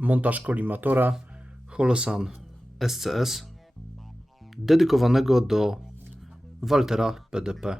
montaż kolimatora Holosan SCS dedykowanego do Waltera PDP.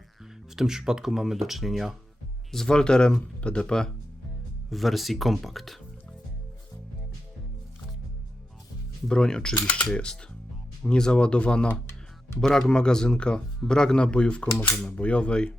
W tym przypadku mamy do czynienia z Walterem PDP w wersji kompakt. Broń oczywiście jest niezaładowana, brak magazynka, brak nabojów komorze nabojowej.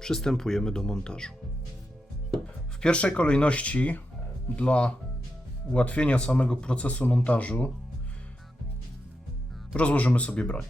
Przystępujemy do montażu. W pierwszej kolejności dla ułatwienia samego procesu montażu rozłożymy sobie broń.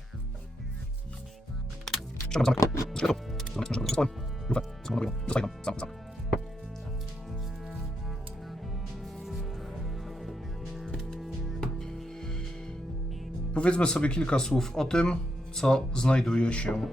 Powiedzmy sobie kilka słów o tym, co znajduje się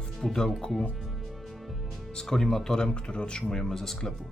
w pudełku z kolimatorem, który otrzymujemy ze sklepu.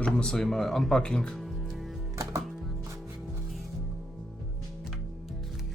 Zrobimy sobie mały unpacking.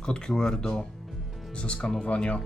Kod QR do zeskanowania,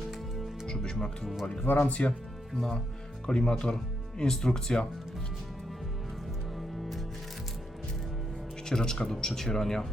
żebyśmy aktywowali gwarancję na kolimator. Instrukcja. Ścieżeczka do przecierania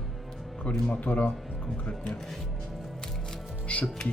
kolimatora, konkretnie szybki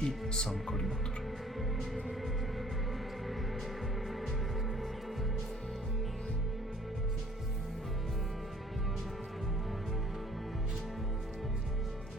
i sam kolimator.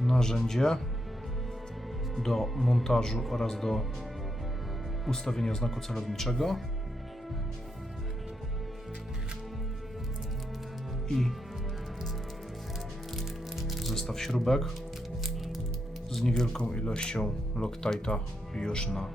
Narzędzie do montażu oraz do ustawienia znaku celowniczego i zestaw śrubek z niewielką ilością Loctite'a już na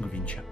gwincie.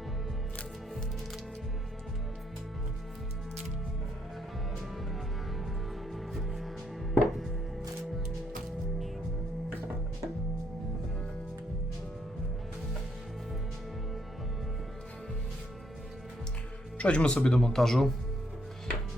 Przejdźmy sobie do montażu.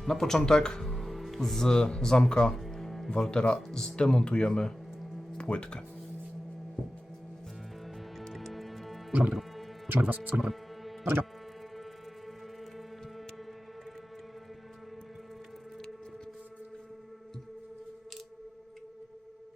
Na początek z zamka Waltera zdemontujemy płytkę.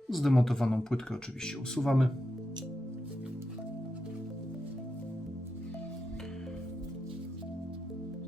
Zdemontowaną płytkę oczywiście usuwamy.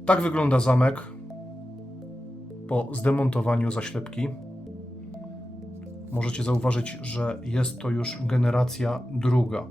Tak wygląda zamek po zdemontowaniu zaślepki. Możecie zauważyć, że jest to już generacja druga.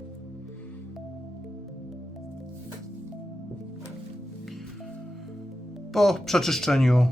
Po przeczyszczeniu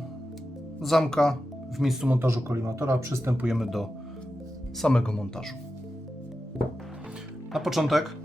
zamka w miejscu montażu kolimatora przystępujemy do samego montażu. Na początek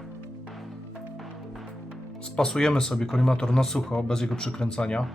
spasujemy sobie kolimator na sucho, bez jego przykręcania.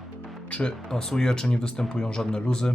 Czy pasuje, czy nie występują żadne luzy.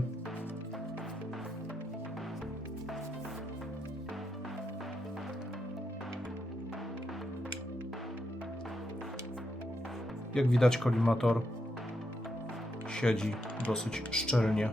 Jak widać, kolimator siedzi dosyć szczelnie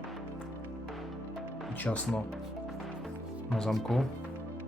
i ciasno na zamku.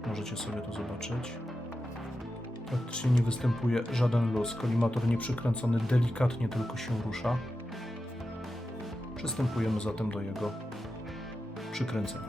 Możecie sobie to zobaczyć. Praktycznie nie występuje żaden luz. Kolimator nie przykręcony delikatnie tylko się rusza. Przystępujemy zatem do jego przykręcenia.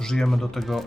Użyjemy do tego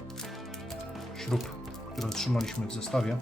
śrub, które otrzymaliśmy w zestawie.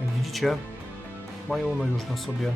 Jak widzicie, mają one już na sobie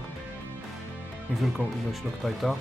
niewielką ilość Loctite'a.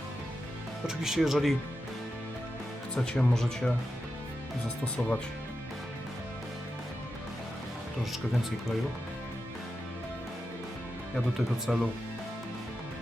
Oczywiście, jeżeli chcecie, możecie zastosować troszeczkę więcej kleju. Ja do tego celu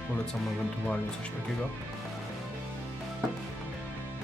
polecam ewentualnie coś takiego.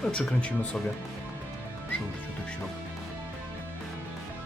I przykręcimy sobie przy użyciu tych śrub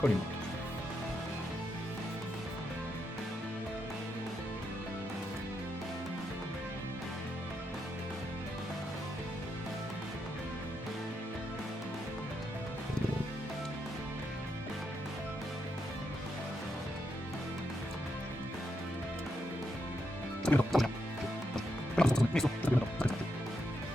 kolimator.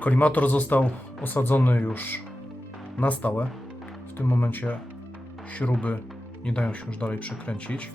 Kolimator został osadzony już na stałe. W tym momencie śruby nie dają się już dalej przekręcić.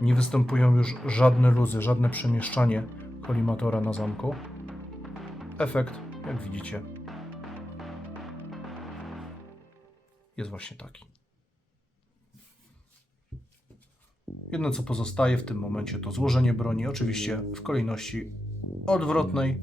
Nie występują już żadne luzy, żadne przemieszczanie kolimatora na zamku. Efekt, jak widzicie, jest właśnie taki. Jedno co pozostaje w tym momencie to złożenie broni, oczywiście w kolejności odwrotnej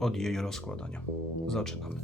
od jej rozkładania. Zaczynamy.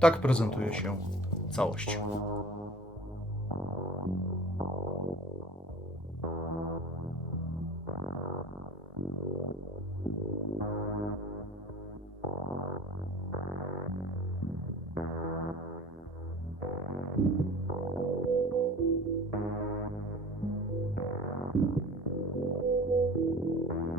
Tak prezentuje się całość.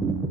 Thank